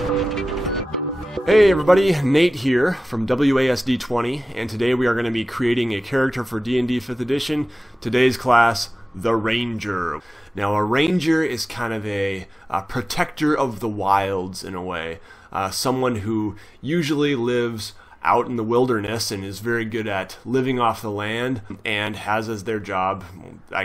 Hey everybody, Nate here from WASD20, and today we are going to be creating a character for D&D 5th edition. Today's class, the Ranger. Now a Ranger is kind of a, a protector of the wilds in a way. Uh, someone who usually lives out in the wilderness and is very good at living off the land and has as their job, I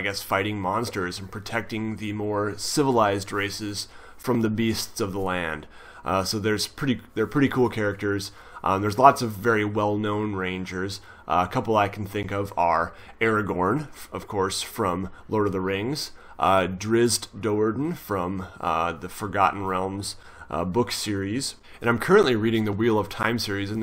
guess, fighting monsters and protecting the more civilized races from the beasts of the land. Uh, so there's pretty they're pretty cool characters. Um, there's lots of very well-known rangers. Uh, a couple I can think of are Aragorn, of course, from Lord of the Rings, uh, Drizzt Do'Urden from uh, the Forgotten Realms uh, book series, and I'm currently reading the Wheel of Time series, and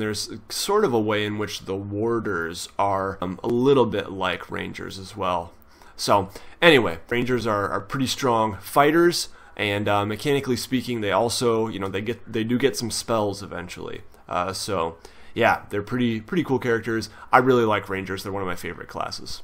there's sort of a way in which the Warders are um, a little bit like Rangers as well. So anyway, Rangers are, are pretty strong fighters and uh, mechanically speaking, they also, you know, they get they do get some spells eventually. Uh, so yeah, they're pretty pretty cool characters. I really like Rangers. They're one of my favorite classes.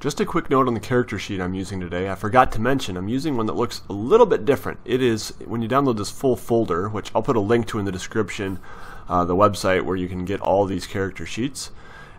Just a quick note on the character sheet I'm using today. I forgot to mention I'm using one that looks a little bit different. It is when you download this full folder, which I'll put a link to in the description, uh, the website where you can get all these character sheets.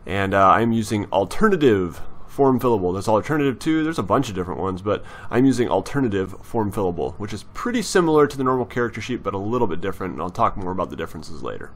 And uh, I'm using alternative form fillable. There's alternative 2, there's a bunch of different ones, but I'm using alternative form fillable, which is pretty similar to the normal character sheet, but a little bit different, and I'll talk more about the differences later.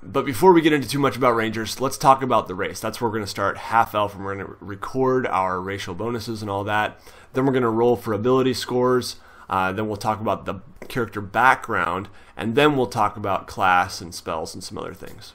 But before we get into too much about Rangers, let's talk about the race. That's where we're going to start half elf, and we're going to record our racial bonuses and all that. Then we're going to roll for ability scores. Uh, then we'll talk about the character background, and then we'll talk about class and spells and some other things.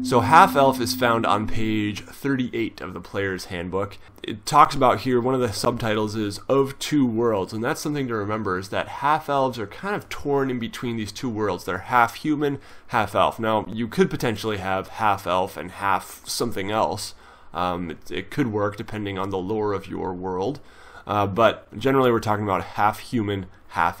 So Half Elf is found on page 38 of the player's handbook. It talks about here, one of the subtitles is Of Two Worlds, and that's something to remember is that half elves are kind of torn in between these two worlds. They're half human, half elf. Now, you could potentially have half elf and half something else. Um, it, it, could work depending on the lore of your world, uh, but generally we're talking about half human, half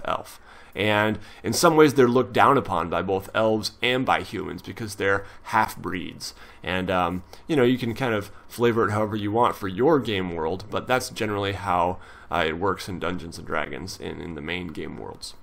elf and in some ways they're looked down upon by both elves and by humans because they're half breeds. And um, you know you can kind of flavor it however you want for your game world, but that's generally how uh, it works in Dungeons and Dragons in, in the main game worlds.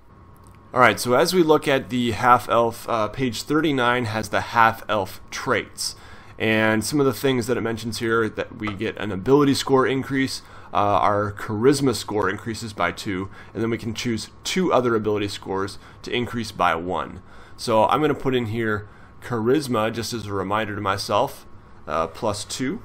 Alright, so as we look at the half elf, uh, page 39 has the half elf traits. And some of the things that it mentions here that we get an ability score increase, uh, our charisma score increases by two, and then we can choose two other ability scores to increase by one. So I'm going to put in here charisma just as a reminder to myself, uh, plus two.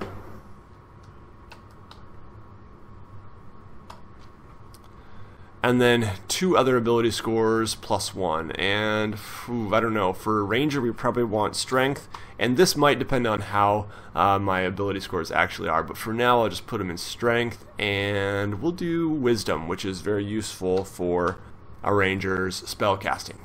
And then two other ability scores plus one. And I don't know, for a Ranger we probably want Strength, and this might depend on how uh, my ability scores actually are, but for now I'll just put them in Strength, and we'll do Wisdom, which is very useful for a Ranger's spell casting.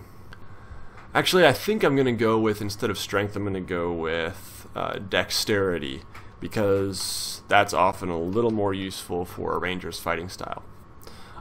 Actually, I think I'm going to go with, instead of Strength, I'm going to go with uh, Dexterity, because that's often a little more useful for a Ranger's fighting style.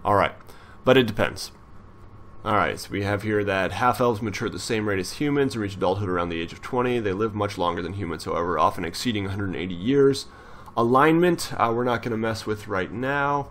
Alright, but it depends. Alright, so we have here that half-elves mature at the same rate as humans and reach adulthood around the age of 20. They live much longer than humans, however, often exceeding 180 years. Alignment, uh, we're not going to mess with right now.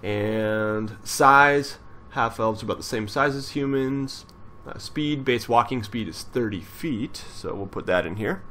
And size, half-elves are about the same size as humans. Uh, speed, base walking speed is 30 feet, so we'll put that in here.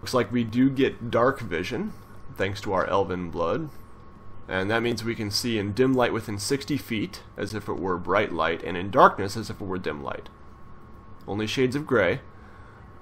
Looks like we do get dark vision, thanks to our elven blood and that means we can see in dim light within 60 feet as if it were bright light and in darkness as if it were dim light. Only shades of gray.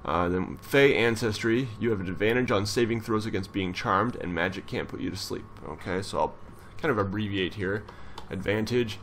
Uh, then Fey ancestry, you have an advantage on saving throws against being charmed, and magic can't put you to sleep. Okay, so I'll kind of abbreviate here. Advantage,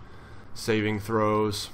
saving throws,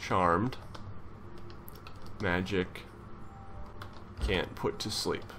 charmed, magic can't put to sleep.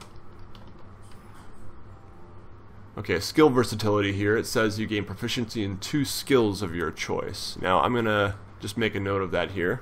Okay, skill versatility here. It says you gain proficiency in two skills of your choice. Now, I'm going to just make a note of that here.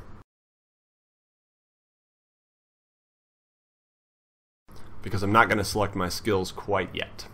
Because I'm not going to select my skills quite yet.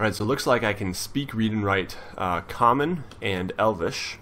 Alright, so it looks like I can speak, read, and write uh, Common and Elvish.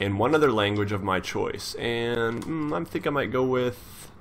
And one other language of my choice. And mm, I think I might go with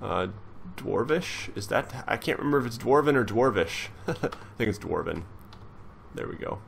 uh, Dwarvish? Is that... I can't remember if it's Dwarven or Dwarvish. I think it's Dwarven. There we go.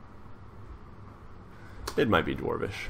It might be Dwarvish.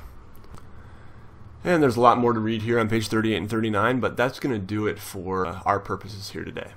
And there's a lot more to read here on page 38 and 39, but that's going to do it for uh, our purposes here today.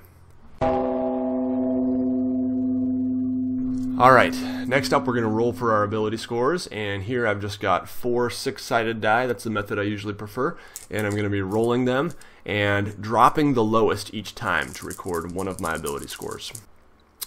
Alright, next up we're going to roll for our ability scores, and here I've just got four six-sided die, that's the method I usually prefer, and I'm going to be rolling them and dropping the lowest each time to record one of my ability scores.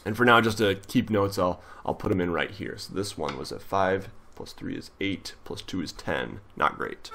And for now, just to keep notes, I'll, I'll put them in right here. So this one was a 5, plus 3 is 8, plus 2 is 10. Not great.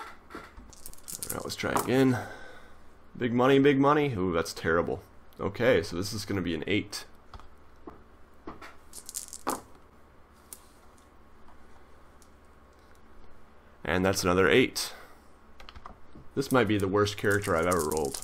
Alright, let's try again. Big money, big money. Ooh, that's terrible. Okay, so this is going to be an 8. And that's another 8. This might be the worst character I've ever rolled.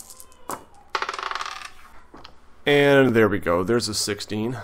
And there we go. There's a 16.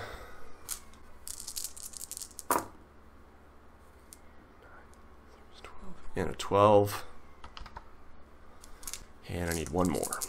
And a 12. And I need one more.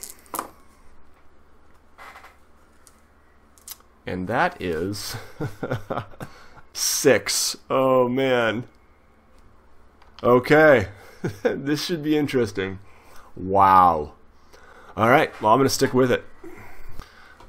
And that is 6. Oh man. Okay. this should be interesting. Wow. Alright, well I'm going to stick with it.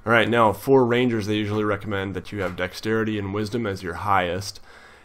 Alright, now for Rangers they usually recommend that you have Dexterity and Wisdom as your highest.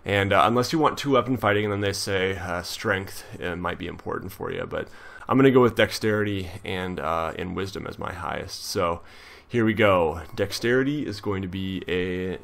And uh, unless you want two weapon fighting, and then they say uh, Strength uh, might be important for you. But I'm going to go with Dexterity and, uh, and Wisdom as my highest. So here we go. Dexterity is going to be a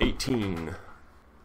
18.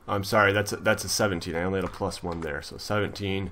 I'm sorry, that's a, that's a 17. I only had a plus one there, so 17.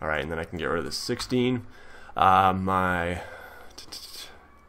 All right, and then I can get rid of the 16. Uh, my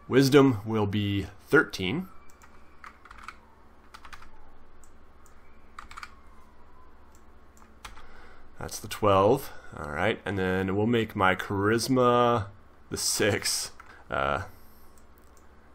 wisdom will be 13. That's the 12. All right, and then we'll make my charisma the 6. Uh,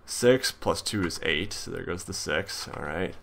6 plus 2 is 8, so there goes the 6. All right.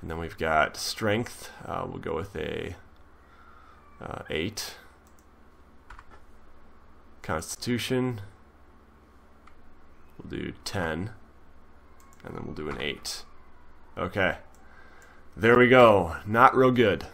And then we've got strength. Uh, we'll go with a uh, 8. Constitution. We'll do 10. And then we'll do an 8. Okay. There we go. Not real good.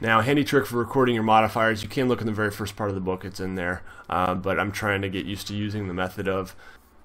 Now, handy trick for recording your modifiers, you can look in the very first part of the book, it's in there, uh, but I'm trying to get used to using the method of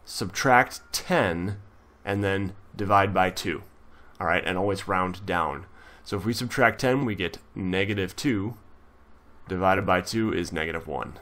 subtract 10 and then divide by 2 all right, and always round down. So if we subtract 10, we get negative 2 divided by 2 is negative 1.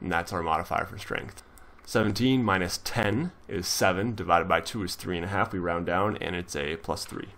And that's our modifier for strength. 17 minus 10 is 7, divided by 2 is 3.5. We round down, and it's a plus 3.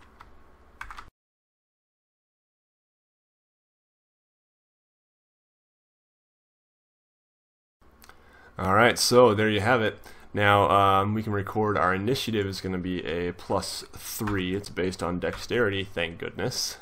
Alright, so there you have it. Now, um, we can record our initiative is going to be a plus 3. It's based on dexterity, thank goodness.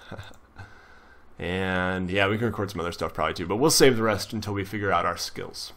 and yeah, we can record some other stuff probably too, but we'll save the rest until we figure out our skills.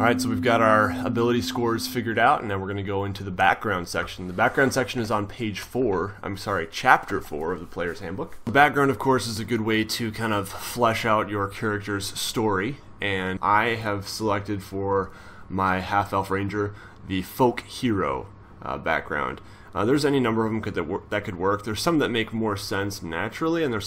Alright, so we've got our ability scores figured out, and now we're going to go into the background section. The background section is on page 4, I'm sorry, chapter 4 of the Player's Handbook. The background, of course, is a good way to kind of flesh out your character's story, and I have selected for my half-elf ranger the folk hero uh, background. Uh, there's any number of them could, that, wor- that could work. There's some that make more sense naturally, and there's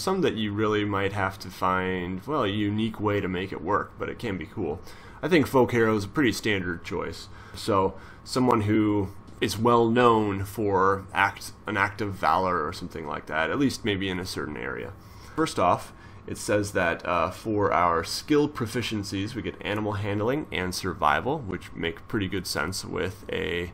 some that you really might have to find, well, a unique way to make it work, but it can be cool. I think folk hero is a pretty standard choice. So someone who is well known for act an act of valor or something like that, at least maybe in a certain area. First off, it says that uh, for our skill proficiencies, we get animal handling and survival, which make pretty good sense with a,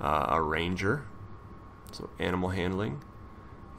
uh, a ranger. So animal handling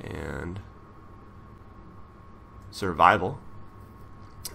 and survival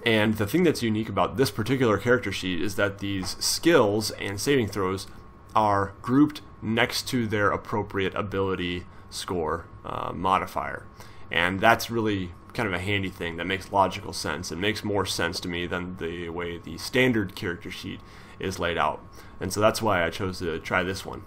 and the thing that's unique about this particular character sheet is that these skills and saving throws are grouped next to their appropriate ability score uh, modifier. And that's really kind of a handy thing that makes logical sense. It makes more sense to me than the way the standard character sheet is laid out. And so that's why I chose to try this one.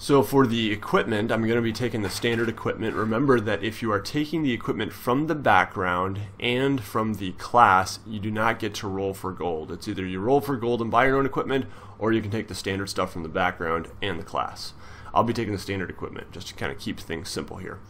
So for the equipment, I'm going to be taking the standard equipment. Remember that if you are taking the equipment from the background and from the class, you do not get to roll for gold. It's either you roll for gold and buy your own equipment, or you can take the standard stuff from the background and the class. I'll be taking the standard equipment just to kind of keep things simple here.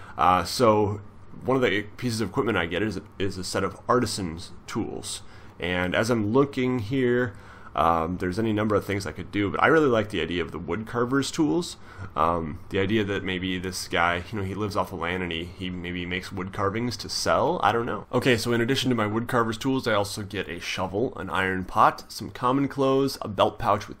Uh, so one of the pieces of equipment I get is is a set of artisan's tools. And as I'm looking here, um, there's any number of things I could do, but I really like the idea of the wood carver's tools. Um, the idea that maybe this guy, you know, he lives off the land and he, he maybe makes wood carvings to sell. I don't know. Okay, so in addition to my wood carver's tools, I also get a shovel, an iron pot, some common clothes, a belt pouch with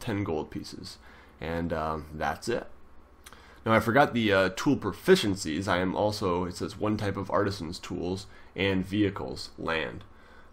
10 gold pieces. And um, that's it. Now I forgot the uh, tool proficiencies. I am also, it says one type of artisan's tools and vehicles, land.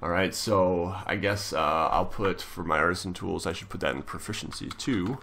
Alright, so I guess uh, I'll put, for my artisan tools, I should put that in proficiency too.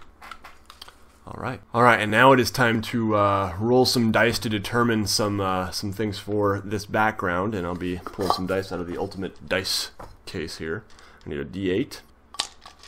Alright. Alright, and now it is time to uh, roll some dice to determine some uh, some things for this background, and I'll be pulling some dice out of the ultimate dice case here. I need a d8.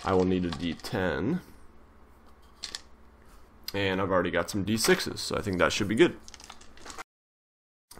I will need a d10 and I've already got some d6s, so I think that should be good.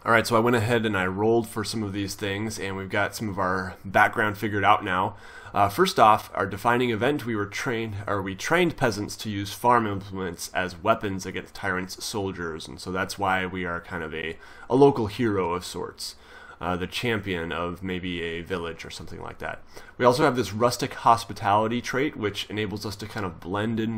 Alright, so I went ahead and I rolled for some of these things, and we've got some of our background figured out now. Uh, first off, our defining event, we were trained, or we trained peasants to use farm implements as weapons against tyrants' soldiers, and so that's why we are kind of a, a local hero of sorts uh, the champion of maybe a village or something like that. We also have this rustic hospitality trait, which enables us to kind of blend in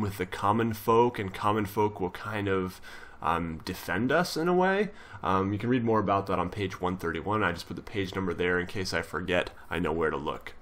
with the common folk, and common folk will kind of um, defend us in a way. Um, you can read more about that on page 131. I just put the page number there in case I forget. I know where to look.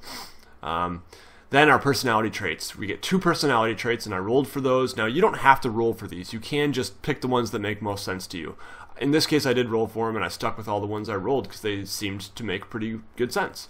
Um, then our personality traits. We get two personality traits, and I rolled for those. Now, you don't have to roll for these. You can just pick the ones that make most sense to you in this case, I did roll for them, and I stuck with all the ones I rolled because they seemed to make pretty good sense.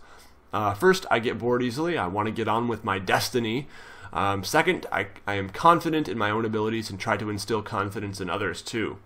Uh, first, I get bored easily. I want to get on with my destiny. Um, second, I, I am confident in my own abilities and try to instill confidence in others too.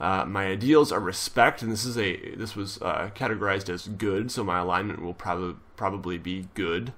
Uh, my ideals are respect, and this is a this was uh, categorized as good, so my alignment will probably probably be good.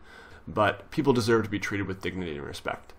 But people deserve to be treated with dignity and respect.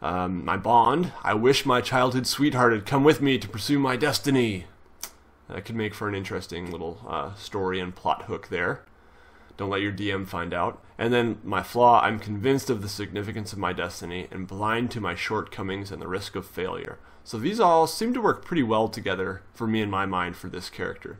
Um, my bond, I wish my childhood sweetheart had come with me to pursue my destiny. That could make for an interesting little uh, story and plot hook there. Don't let your DM find out. And then my flaw I'm convinced of the significance of my destiny and blind to my shortcomings and the risk of failure. So these all seem to work pretty well together for me in my mind for this character.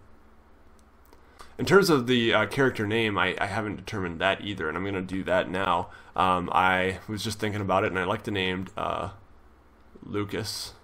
In terms of the uh, character name, I, I, haven't determined that either, and I'm going to do that now. Um, I was just thinking about it, and I like the name uh, Lucas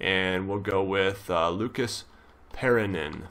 and we'll go with uh, Lucas Perenin.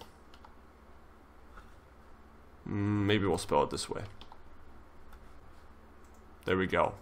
Mm, maybe we'll spell it this way. There we go.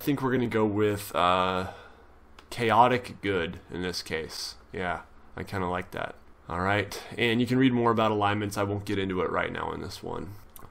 I think we're going to go with uh, chaotic good in this case. Yeah, I kind of like that. All right, and you can read more about alignments. I won't get into it right now in this one.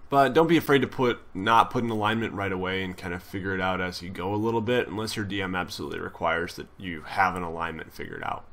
But don't be afraid to put not put an alignment right away and kind of figure it out as you go a little bit, unless your DM absolutely requires that you have an alignment figured out.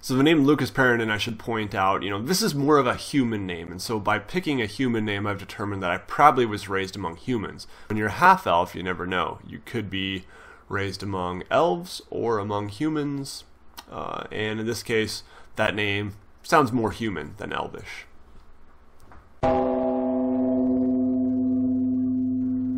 So the name Lucas Perrin, and I should point out, you know, this is more of a human name, and so by picking a human name, I've determined that I probably was raised among humans. When you're half elf, you never know. You could be raised among elves or among humans, uh, and in this case, that name sounds more human than elvish.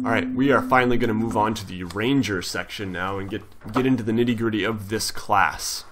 Alright, we are finally going to move on to the Ranger section now and get, get into the nitty gritty of this class.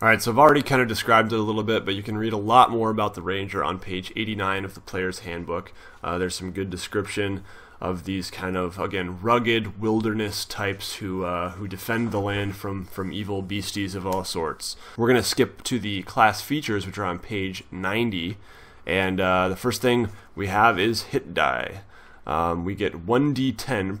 Alright, so I've already kind of described it a little bit, but you can read a lot more about the Ranger on page 89 of the Player's Handbook. Uh, there's some good description of these kind of, again, rugged wilderness types who, uh, who defend the land from, from evil beasties of all sorts. We're going to skip to the class features, which are on page 90. And uh, the first thing we have is hit die. Um, we get 1d10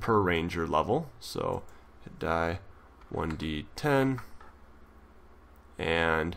per ranger level. So hit die 1d10. And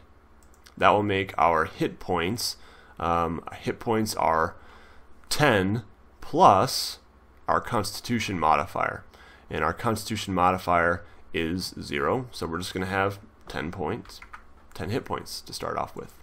that will make our hit points. Um, hit points are 10 plus our constitution modifier. And our constitution modifier is 0. So we're just going to have 10 points, 10 hit points to start off with.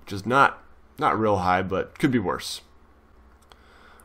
Which is not not real high, but could be worse.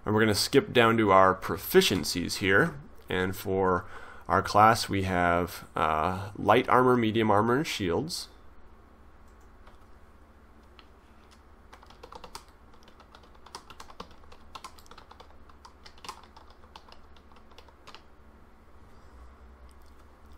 And we're going to skip down to our proficiencies here. And for our class, we have uh, light armor, medium armor, and shields.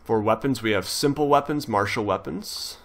For weapons, we have simple weapons, martial weapons.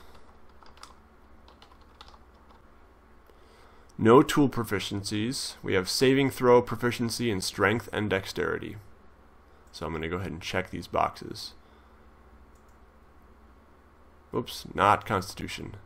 no tool proficiencies. We have saving throw proficiency in strength and dexterity. So I'm going to go ahead and check these boxes. Oops, not constitution.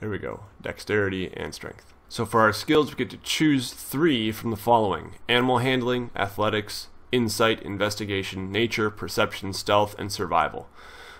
There we go. Dexterity and strength. So for our skills, we get to choose three from the following. Animal handling, athletics, insight, investigation, nature, perception, stealth, and survival.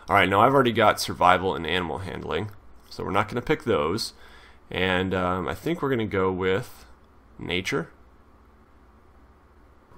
Alright, now I've already got survival and animal handling, so we're not going to pick those. And um, I think we're going to go with nature.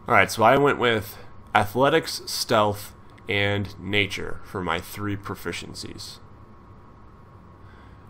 Alright, so I went with athletics, stealth, and nature for my three proficiencies.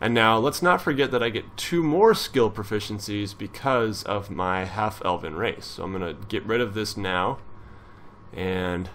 And now let's not forget that I get two more skill proficiencies because of my half elven race. So I'm going to get rid of this now and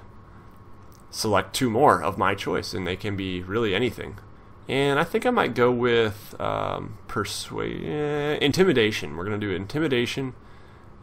select two more of my choice, and they can be really anything. And I think I might go with um, persuade, eh, intimidation. We're going to do intimidation,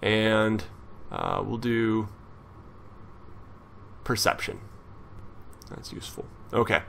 and uh, we'll do perception. That's useful. Okay.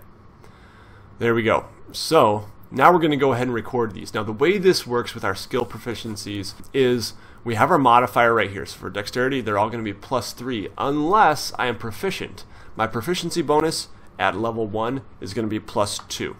There we go. So now we're going to go ahead and record these. Now the way this works with our skill proficiencies is we have our modifier right here. So for dexterity, they're all going to be plus 3 unless I am proficient. My proficiency bonus at level 1 is going to be plus 2.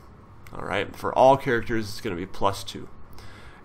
Alright, for all characters it's going to be plus 2.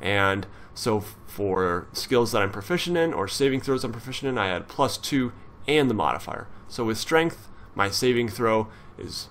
And so for skills that I'm proficient in or saving throws I'm proficient in, I add plus 2 and the modifier. So with strength, my saving throw is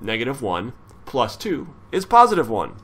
negative 1 plus 2 is positive 1.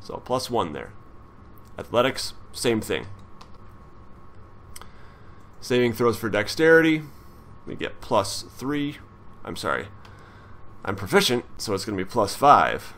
So plus 1 there. Athletics, same thing. Saving throws for dexterity, we get plus 3. I'm sorry. I'm proficient, so it's going to be plus 5.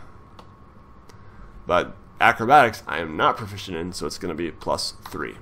But acrobatics, I am not proficient in, so it's going to be plus 3.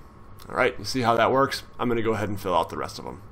Alright, you see how that works? I'm going to go ahead and fill out the rest of them.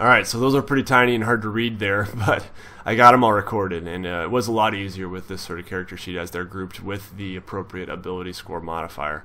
Alright, so those are pretty tiny and hard to read there, but I got them all recorded, and uh, it was a lot easier with this sort of character sheet as they're grouped with the appropriate ability score modifier.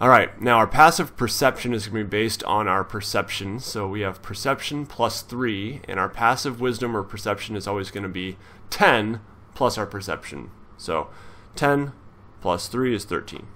Alright, now our passive perception is going to be based on our perception, so we have perception plus 3, and our passive wisdom or perception is always going to be 10 plus our perception. So 10 plus 3 is 13.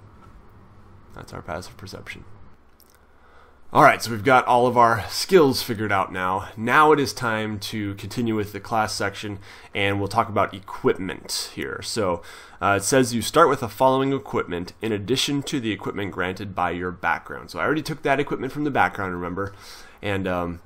That's our passive perception. Alright, so we've got all of our skills figured out now. Now it is time to continue with the class section and we'll talk about equipment here. So uh, it says you start with the following equipment in addition to the equipment granted by your background. So I already took that equipment from the background, remember? And um,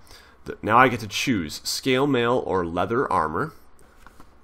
now I get to choose scale mail or leather armor.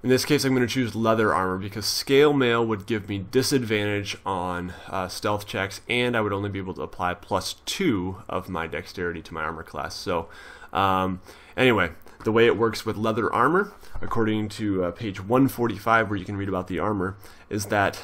In this case, I'm going to choose leather armor because scale mail would give me disadvantage on uh, stealth checks, and I would only be able to apply plus two of my dexterity to my armor class. So, um, anyway, the way it works with leather armor, according to uh, page 145, where you can read about the armor, is that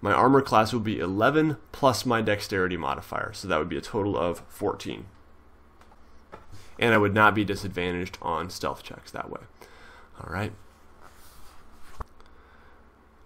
my armor class will be 11 plus my dexterity modifier. So that would be a total of 14. And I would not be disadvantaged on stealth checks that way. All right.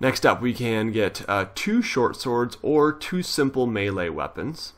Next up, we can get uh, two short swords or two simple melee weapons.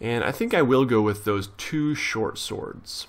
And I think I will go with those two short swords.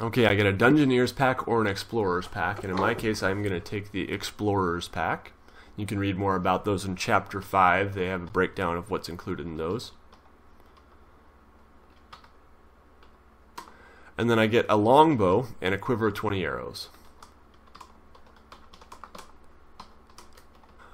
Okay, I get a Dungeoneer's pack or an Explorer's pack, and in my case, I'm going to take the Explorer's pack. You can read more about those in Chapter 5. They have a breakdown of what's included in those. And then I get a longbow and a quiver of 20 arrows.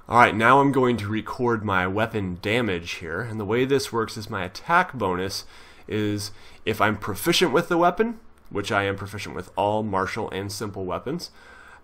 Alright, now I'm going to record my weapon damage here, and the way this works is my attack bonus is if I'm proficient with the weapon, which I am proficient with all martial and simple weapons,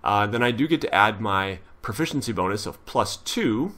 uh, then I do get to add my proficiency bonus of plus 2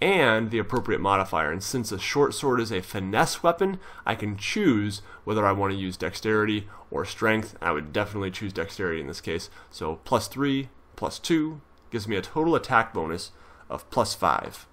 and the appropriate modifier. And since a short sword is a finesse weapon, I can choose whether I want to use dexterity or strength. I would definitely choose dexterity in this case. So plus 3, plus 2 gives me a total attack bonus of plus 5.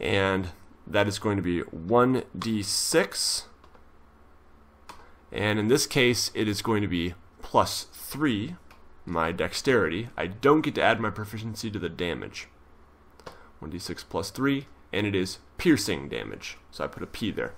And that is going to be 1d6. And in this case, it is going to be plus 3, my dexterity. I don't get to add my proficiency to the damage. 1d6 plus 3, and it is piercing damage. So I put a P there.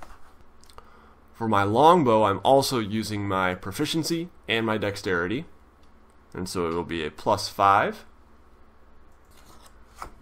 For my longbow, I'm also using my proficiency and my dexterity. and so it will be a plus 5.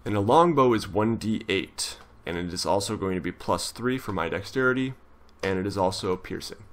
And a longbow is 1d8, and it is also going to be plus 3 for my dexterity, and it is also piercing.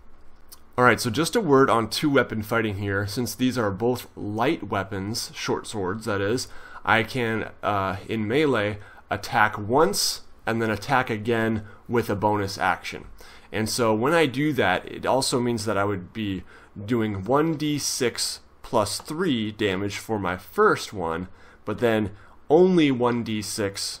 Alright, so just a word on two weapon fighting here. Since these are both light weapons, short swords that is, I can, uh, in melee, attack once and then attack again with a bonus action. And so when I do that, it also means that I would be doing 1d6 plus 3 damage for my first one, but then only 1d6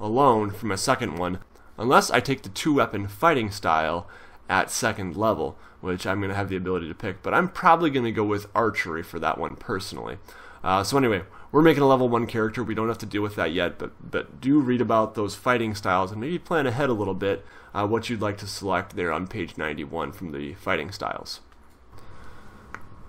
alone for my second one, unless I take the two weapon fighting style at second level, which I'm going to have the ability to pick, but I'm probably going to go with archery for that one personally. Uh, so anyway, we're making a level 1 character, we don't have to deal with that yet, but, but do read about those fighting styles and maybe plan ahead a little bit uh, what you'd like to select there on page 91 from the fighting styles.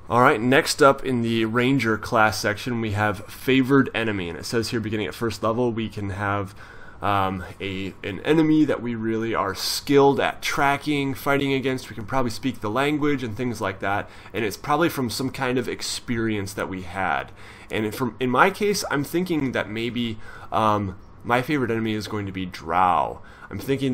Alright, next up in the Ranger class section we have Favored Enemy, and it says here beginning at first level we can have um, a an enemy that we really are skilled at tracking, fighting against. We can probably speak the language and things like that, and it's probably from some kind of experience that we had. And from in my case, I'm thinking that maybe um, my favorite enemy is going to be Drow. I'm thinking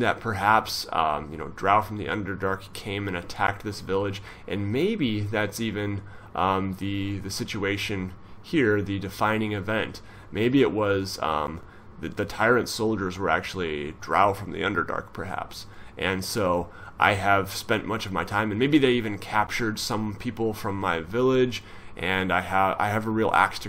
that perhaps um, you know Drow from the Underdark came and attacked this village, and maybe that's even um, the the situation here, the defining event. Maybe it was um, the, the tyrant soldiers were actually drow from the Underdark, perhaps. And so I have spent much of my time, and maybe they even captured some people from my village, and I have I have a real axe to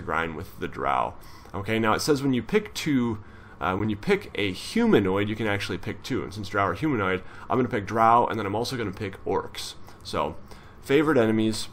grind with the drow. Okay, now it says when you pick two, uh, when you pick a humanoid, you can actually pick two. And since drow are humanoid, I'm going to pick drow, and then I'm also going to pick orcs. So, favorite enemies.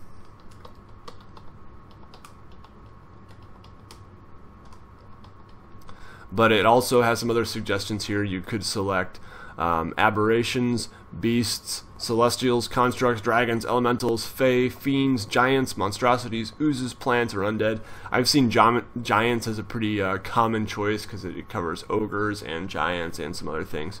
but it also has some other suggestions here. You could select um, aberrations, beasts, celestials, constructs, dragons, elementals, fey, fiends, giants, monstrosities, oozes, plants, or undead. I've seen giants as a pretty uh, common choice because it covers ogres and giants and some other things.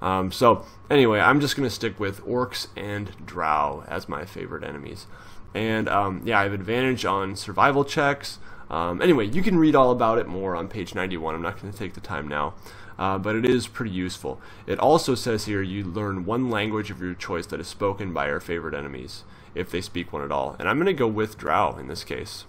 Um, so anyway, I'm just going to stick with orcs and drow as my favorite enemies. And um, yeah, I have advantage on survival checks. Um, anyway, you can read all about it more on page 91. I'm not going to take the time now. Uh, but it is pretty useful. It also says here you learn one language of your choice that is spoken by your favorite enemies, if they speak one at all. And I'm going to go with Drow in this case.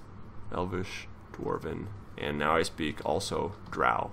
Elvish, Dwarven, and now I speak also Drow.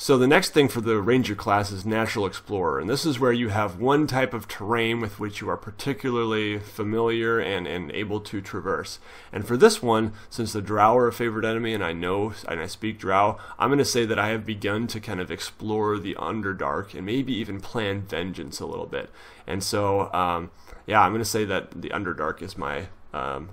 So the next thing for the Ranger class is Natural Explorer, and this is where you have one type of terrain with which you are particularly familiar and, and able to traverse. And for this one, since the Drow are a favorite enemy and I know and I speak Drow, I'm going to say that I have begun to kind of explore the Underdark and maybe even plan vengeance a little bit. And so, um, yeah, I'm going to say that the Underdark is my um,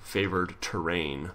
favored terrain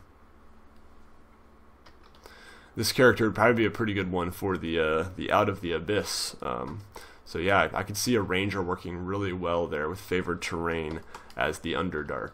this character would probably be a pretty good one for the uh, the Out of the Abyss. Um, so yeah, I, I could see a ranger working really well there with favored terrain as the Underdark.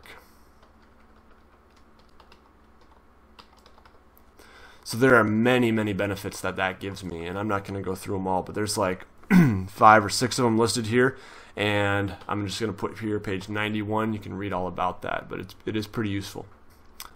So there are many, many benefits that that gives me, and I'm not going to go through them all, but there's like five or six of them listed here, and I'm just going to put here page 91. You can read all about that, but it's, it is pretty useful.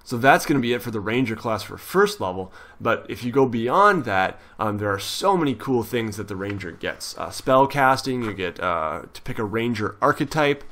So that's going to be it for the Ranger class for first level. But if you go beyond that, um, there are so many cool things that the Ranger gets. Uh, spell casting, you get uh, to pick a Ranger archetype.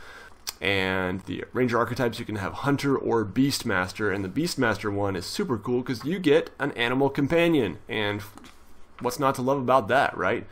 And the Ranger archetypes, you can have Hunter or Beastmaster. And the Beastmaster one is super cool because you get an animal companion. And what's not to love about that, right?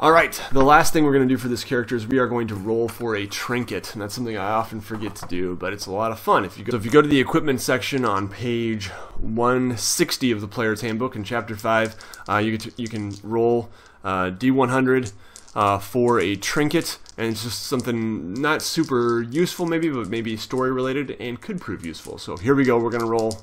Alright, the last thing we're going to do for this character is we are going to roll for a trinket, and that's something I often forget to do, but it's a lot of fun. If you go, so if you go to the equipment section on page 160 of the Player's Handbook in Chapter 5, uh, you, to, you can roll uh, D100 uh, for a trinket, and it's just something not super useful maybe, but maybe story related, and could prove useful. So here we go, we're going to roll.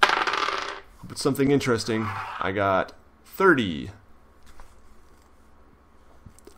But something interesting, I got 30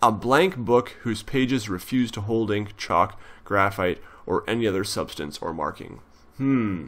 a blank book whose pages refuse to hold ink, chalk, graphite, or any other substance or marking. Hmm.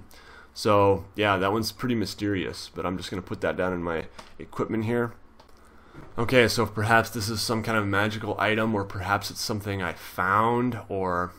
So, yeah, that one's pretty mysterious, but I'm just going to put that down in my equipment here. Okay, so perhaps this is some kind of magical item, or perhaps it's something I found, or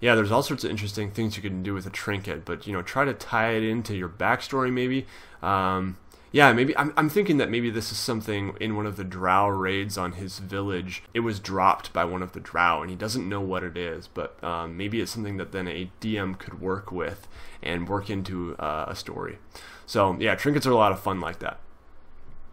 yeah, there's all sorts of interesting things you can do with a trinket, but you know, try to tie it into your backstory maybe. Um, yeah, maybe I'm, I'm thinking that maybe this is something in one of the drow raids on his village. It was dropped by one of the drow, and he doesn't know what it is, but um, maybe it's something that then a DM could work with and work into uh, a story. So yeah, trinkets are a lot of fun like that.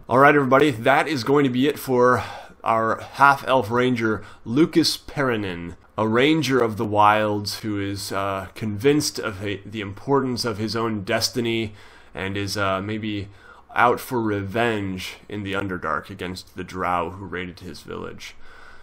All right, everybody, that is going to be it for our half elf ranger, Lucas Perenin, a ranger of the wilds who is uh, convinced of the importance of his own destiny and is uh, maybe out for revenge in the Underdark against the drow who raided his village.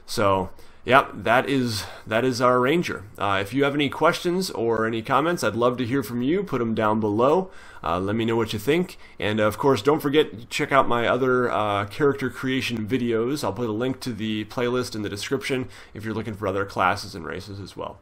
So, yeah, that is that is our ranger. Uh, if you have any questions or any comments, I'd love to hear from you. Put them down below. Uh, let me know what you think. And of course, don't forget to check out my other uh, character creation videos. I'll put a link to the playlist in the description if you're looking for other classes and races as well.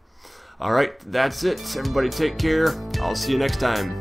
All right, that's it. Everybody take care. I'll see you next time.